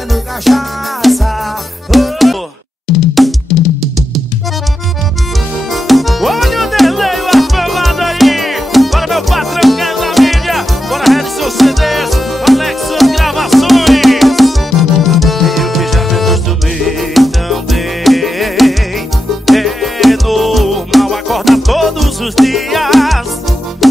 querendo encaixar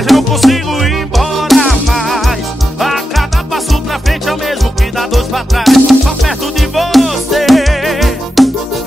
mas não consigo ir embora mais. A cada passo pra frente é o mesmo que dá dois pra trás. Pra perto de você,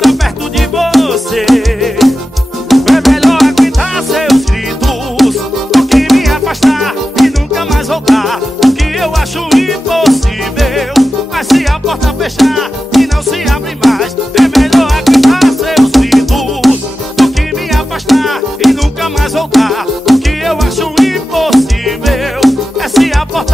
pra perto de você. É melhor aguentar seus gritos do que me afastar e nunca mais voltar. O que eu acho impossível, mas se a porta fechar e não se abre mais.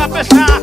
pra fechar.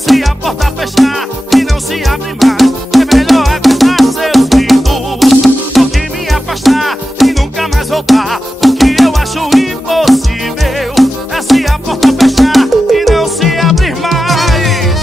se a porta fechar e não se abre mais, é melhor aguentar seus gritos do que me afastar e nunca mais voltar. O que eu acho impossível é se a porta fechar e não se abrir mais.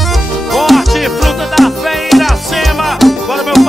Corte fruta da feira, sema, bora meu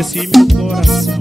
desse meu coração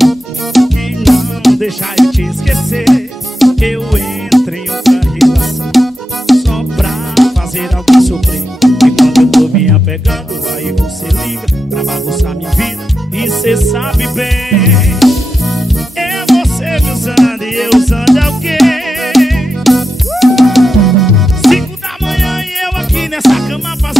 que não deixar de te esquecer.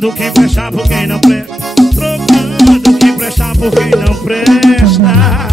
Trocando quem presta por quem não presta Trocando quem presta por quem não presta.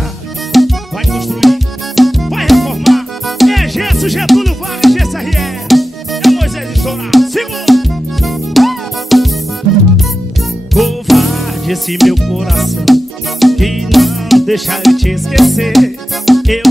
Vai construir, vai reformar. É Gesso, Getúlio Vargas, GSRE É Moisés Estourado, segundo Covarde esse meu coração Que não deixa eu te esquecer. Eu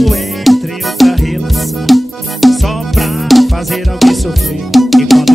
entrei em outra relação Só pra fazer alguém sofrer.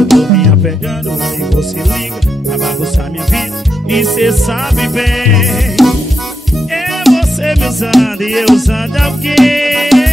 Me apegando e você liga Pra bagunçar minha vida E cê sabe bem É você me usando e eu usando alguém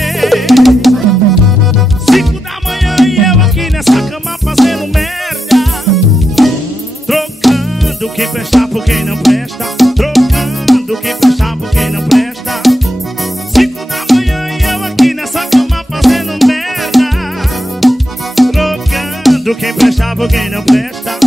do quem presta, ou quem não presta.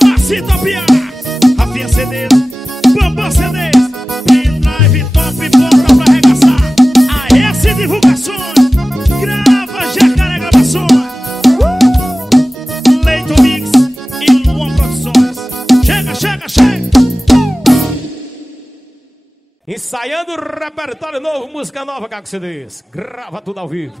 Ensaiando repertório novo, música nova, Caco CDs. Grava tudo ao vivo.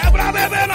É né?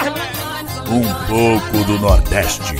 Um pouco do Nordeste.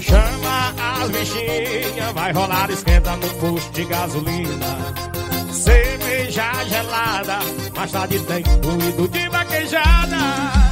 Chama as bichinhas, vai rolar esquenta no posto de gasolina cerveja gelada, mais tarde tá e do de vaquejada.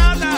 habla.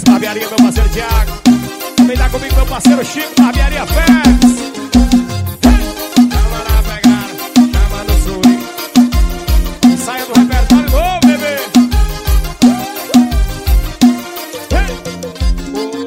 Barbearia, meu parceiro Thiago. vem dar tá comigo meu parceiro Chico, Barbearia Fé.